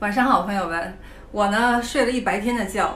晚上好，朋友们。我呢睡了一白天的觉，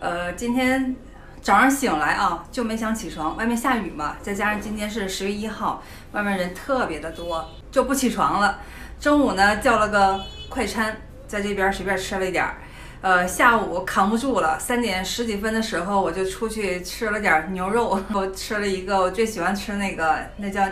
呃，今天早上醒来啊，就没想起床。外面下雨嘛，再加上今天是十月一号，外面人特别的多，就不起床了。中午呢叫了个快餐，在这边随便吃了一点儿。呃，下午扛不住了，三点十几分的时候，我就出去吃了点牛肉。我吃了一个我最喜欢吃那个，那叫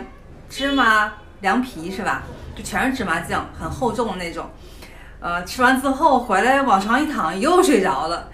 芝麻凉皮是吧？就全是芝麻酱，很厚重的那种。呃，吃完之后回来往床一躺又睡着了，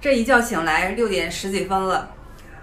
这一觉醒来六点十几分了。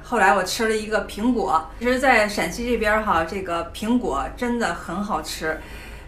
后来我吃了一个苹果，其实，在陕西这边哈，这个苹果真的很好吃，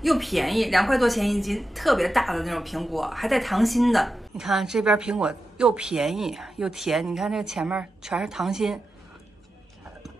又便宜，两块多钱一斤，特别大的那种苹果，还带糖心的。你看这边苹果又便宜又甜，你看这前面全是糖心。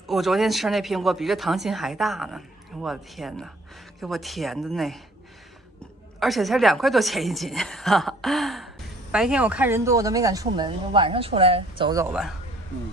我昨天吃那苹果比这糖心还大呢，我的天哪，给我甜的呢！而且才两块多钱一斤，白天我看人多，我都没敢出门，晚上出来走走吧。嗯。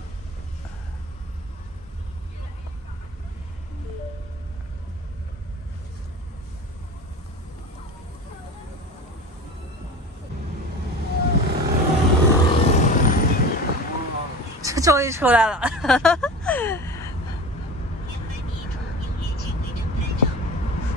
这终于出来了。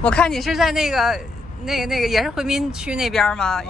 我看你是在那个。那个那个也是回民区那边吗？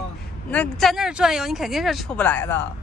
那在那儿转悠，你肯定是出不来的。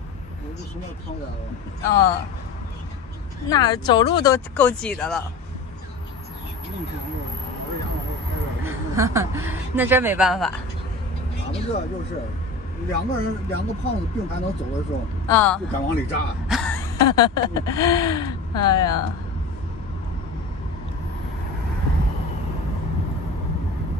嗯，那走路都够挤的了。那真没办法。俺们这就是两个人，两个胖子并排能走的时候，啊，就敢往里扎。哎呀。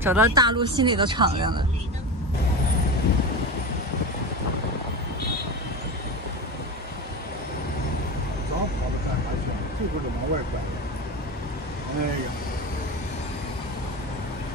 走到大陆，心里都敞亮了。早跑了干啥去？往外拐。哎呀，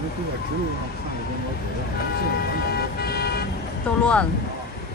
那这个直路上看着跟我走样，现在全跑都乱了。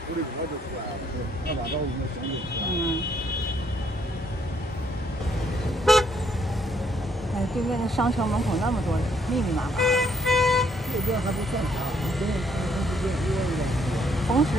我这车就出来了，那把刀已经行进出来了。嗯。哎，对面的商城门口那么多人，密密麻麻。这边还不算啥，这边这边多一点。红石。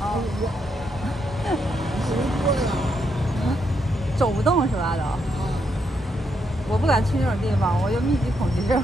哦。人多呀。走不动是吧都？我不敢去那种地方，我有密集恐惧症。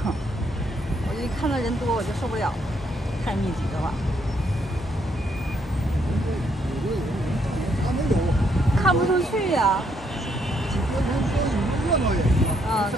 我一看到人多我就受不了，太密集的话。看不出去呀。啊。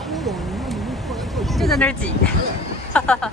就在那儿挤，哈哈哈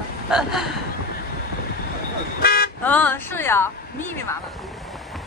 嗯，是呀，密密麻麻。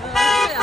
嗯，是呀。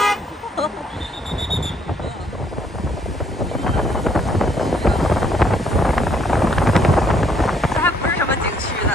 这还不是什么景区呢。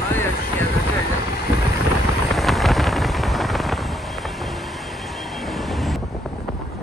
哎呀天哪，这人。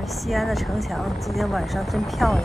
西安的城墙今天晚上真漂亮。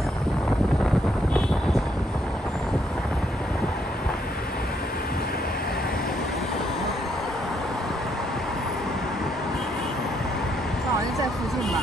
这好像在附近吧，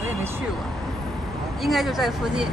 我也没去过，应该就在附近。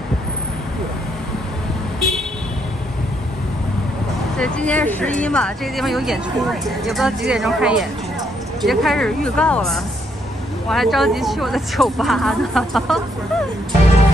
对，今天十一嘛，这个地方有演出，也不知道几点钟开演，已经开始预告了。我还着急去我的酒吧呢。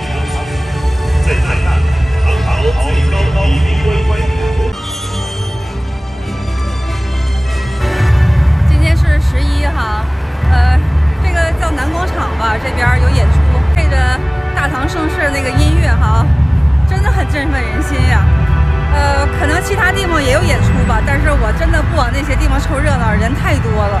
但是我真的不往那些地方凑热闹，人太多了。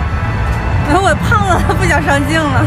然后我胖了，不想上镜了。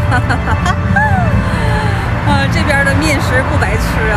啊，这边的面食不白吃啊，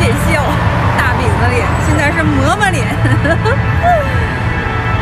见笑，大饼子脸，现在是馍馍脸。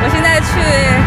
我现在去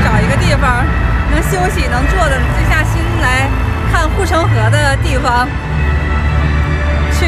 找一个地方能休息、能坐的、静下心来看护城河的地方，去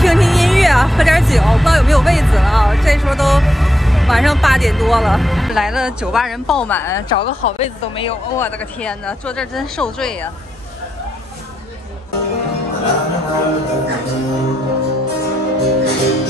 听听音乐，喝点酒，不知道有没有位子了啊？这时候都晚上八点多了，来了酒吧人爆满，找个好位子都没有。我的个天哪，坐这真受罪呀！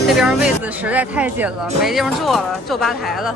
这边位子实在太紧了，没地方坐了，坐吧台了。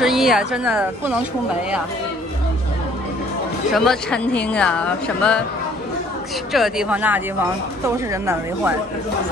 十一啊，真的不能出门呀！什么餐厅啊，什么这个地方那地方都是人满为患，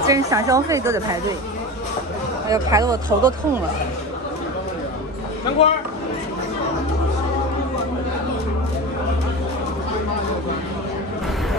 真是想消费都得排队。哎呀，排的我头都痛了。南瓜。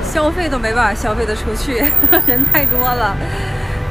消费都没办法消费的出去，人太多了，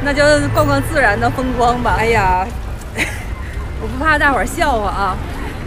那就逛逛自然的风光吧。哎呀，我不怕大伙儿笑话啊，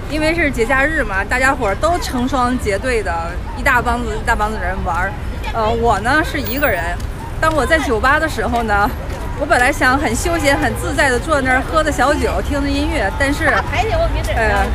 因为是节假日嘛，大家伙儿都成双结对的，一大帮子一大帮子人玩儿。呃，我呢是一个人。当我在酒吧的时候呢，我本来想很休闲、很自在的坐那儿喝着小酒，听着音乐，但是，呃，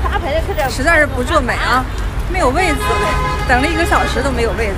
实在是不作美啊，没有位子，等了一个小时都没有位子。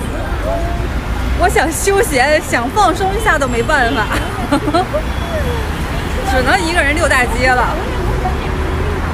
我想休闲，想放松一下都没办法，只能一个人溜大街了，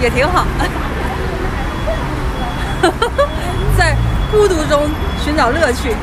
也挺好。在孤独中寻找乐趣。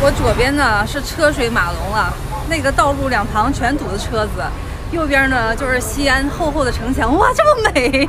我左边呢是车水马龙啊，那个道路两旁全堵着车子，右边呢就是西安厚厚的城墙，哇，这么美！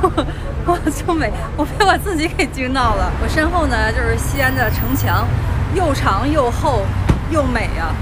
哇，这么美，我被我自己给惊到了。我身后呢就是西安的城墙，又长又厚又美啊。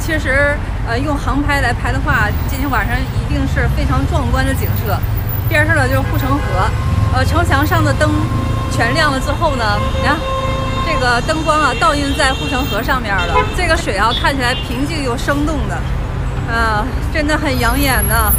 其实，呃，用航拍来拍的话，今天晚上一定是非常壮观的景色。边上呢就是护城河，呃，城墙上的灯全亮了之后呢，你看这个灯光啊倒映在护城河上面了。这个水啊看起来平静又生动的，啊，真的很养眼呢。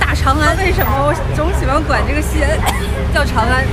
大长安为什么我总喜欢管这个西安叫长安？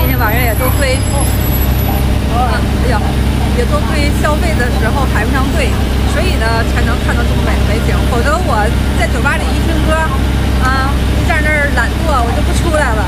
今天晚上也多亏，哎呀，也多亏消费的时候排不上队，所以呢才能看到这么美的美景。否则我在酒吧里一听歌，啊，一站那儿懒惰，我就不出来了。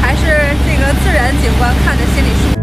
还是这个自然景观看着心里舒。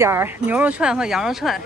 点牛肉串和羊肉串，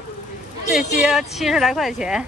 这些七十来块钱，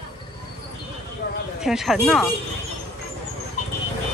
挺沉呢。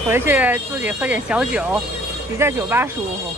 回去自己喝点小酒，比在酒吧舒服。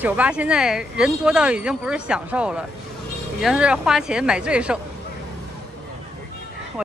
酒吧现在人多到已经不是享受了，已经是花钱买罪受。